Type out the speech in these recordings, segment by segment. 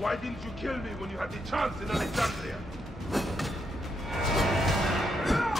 Why didn't you kill me when you had the chance in Alexandria?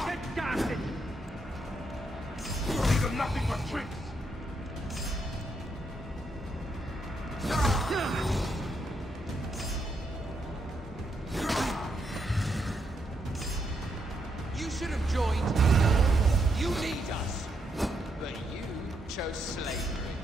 Get gassed! These are nothing but tricks! You should have joined you need us. But you chose slavery.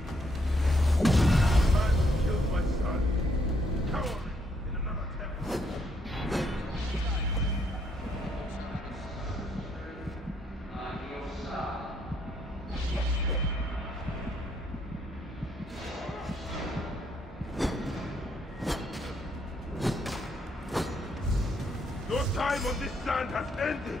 Your time on this sand has ended!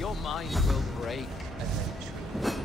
Your mind will break eventually.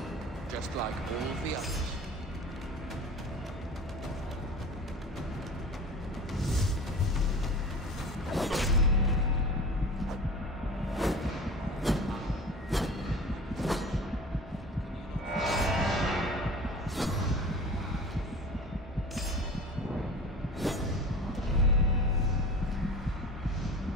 Just like all the others.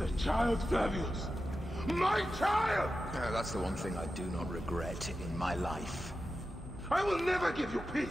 He was a child, Flavius! My child! That's the one thing I do not regret in my life. I will never give you peace!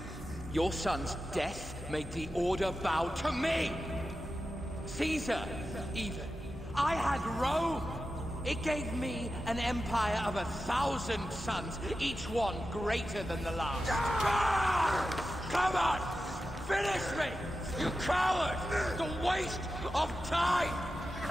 Your son's death made the Order bow to me! Caesar, even. I had Rome! It gave me an empire of a thousand sons, each one greater than the last. Ah! Come on! Finish me! You coward! The waste of time! I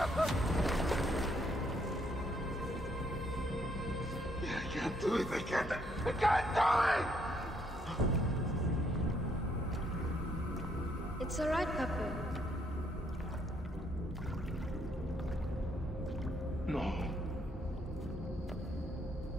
can't do it, I can't, I can't do it! It's alright, Papa. No.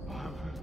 I will,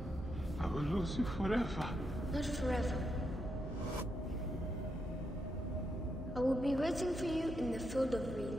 I will lose you forever. Not forever. I will be waiting for you in the field of reeds.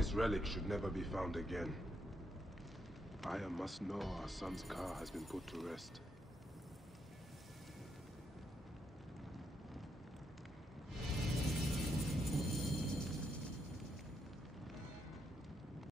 This relic should never be found again. Aya must know our son's ka has been put to rest.